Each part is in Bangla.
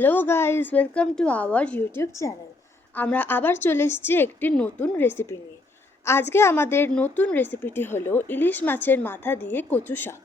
Hello guys welcome to our YouTube channel আমরা আবার চলে এসেছি একটি নতুন রেসিপি নিয়ে। আজকে আমাদের নতুন রেসিপিটি হলো ইলিশ মাছের মাথা দিয়ে কচু শাক।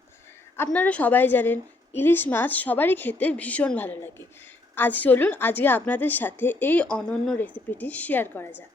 আপনারা সবাই জানেন, ইলিশ মাছ সবারই খেতে ভীষণ ভালো লাগে। আজ চলুন, আজকে আপনাদের সাথে এই অনন্য রেসিপিটি শেয়ার করা যাক।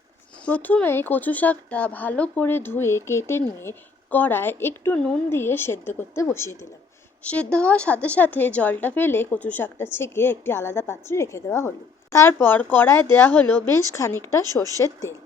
প্রথমে কচু শাকটা ভালো করে ধুয়ে, কেটে নিয়ে কড়ায় একটু নুন দিয়ে সেদ্ধ করতে বসিয়ে দিলাম। সেদ্ধ হওয়ার সাথে সাথে জলটা ফেলে কচু শাকটা ছেঁকে একটি আলাদা পাত্রে রেখে দেওয়া হলো। তারপর কড়ায় দেওয়া হলো বেশ খানিকটা সর্ষের তেল।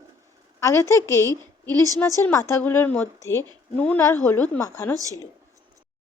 আগে থেকেই ইলিশ মাছের মাথাগুলোর মধ্যে নুন আর হলুদ মাখানো ছিল।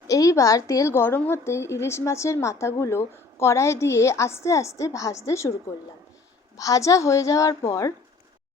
এইবার তেল গরম হতেই ইলিশ মাছের মাথাগুলো কড়াই দিয়ে আস্তে আস্তে ভাজতে শুরু করলাম। ভাজা হয়ে যাওয়ার পর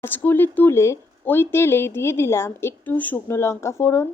মাছগুলি তুলে ওই তেলেই দিয়ে দিলাম একটু শুকনো লঙ্কা ফোড়ন,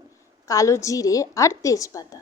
কালো জিরে আর তেজপাতা।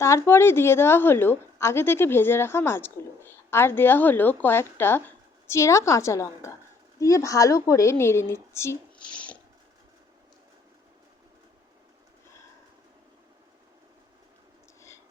তারপরে দিয়ে দেওয়া হলো আগে থেকে ভেজে রাখা মাছগুলো। আর দেওয়া হলো কয়েকটা চেরা কাঁচা লঙ্কা। দিয়ে ভালো করে নেড়ে নিচ্ছি।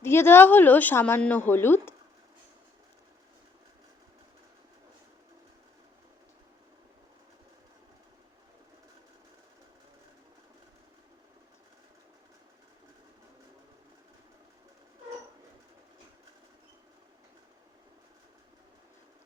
দিয়ে দেওয়া হলো সামান্য হলুদ।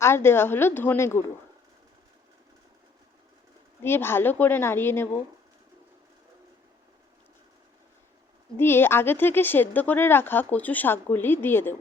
আর দেওয়া হলো ধনে গুঁড়ো। দিয়ে ভালো করে নাড়িয়ে নেব। দিয়ে আগে থেকে সেদ্ধ করে রাখা কচু শাকগুলি দিয়ে দেব।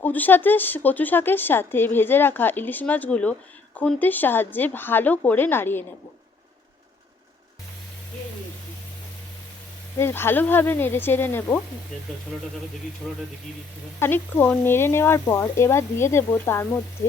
কচু সাথে, কচু শাকের সাথে ভেজে রাখা ইলিশ মাছগুলো খুন্তির সাহায্যে ভালো করে নাড়িয়ে নেব। বেশ ভালোভাবে নেড়ে চেড়ে নেব। খানিকক্ষণ নেড়ে নেওয়ার পর এবার দিয়ে দেব তার মধ্যে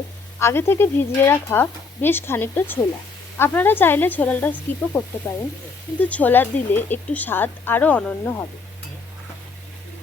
আগে থেকে ভিজিয়ে রাখা বেশ খানিকটা ছোলা। আপনারা চাইলে ছোলাটা স্কিপও করতে পারেন কিন্তু ছোলা দিলে একটু স্বাদ আরও অনন্য হবে।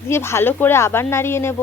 দিয়ে ভালো করে আবার নাড়িয়ে নেব।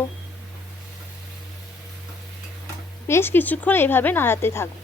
বেশ কিছুক্ষণ এভাবে নাড়াতে থাকব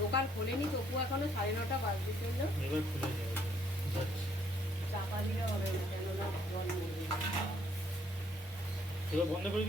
দোকান খোলেনি তবু এখনও সাড়ে নটা চলল এবার খুলে যাবে। বন্ধ করে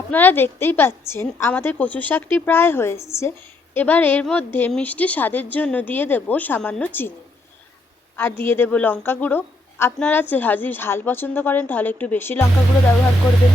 আপনারা দেখতেই পাচ্ছেন, আমাদের কচু শাকটি প্রায় হয়ে এবার এর মধ্যে মিষ্টি স্বাদের জন্য দিয়ে দেব সামান্য চিনি। আর দিয়ে দেব লঙ্কা গুঁড়ো। আপনারা যদি ঝাল পছন্দ করেন, তাহলে একটু বেশি লঙ্কা গুঁড়ো ব্যবহার করবেন।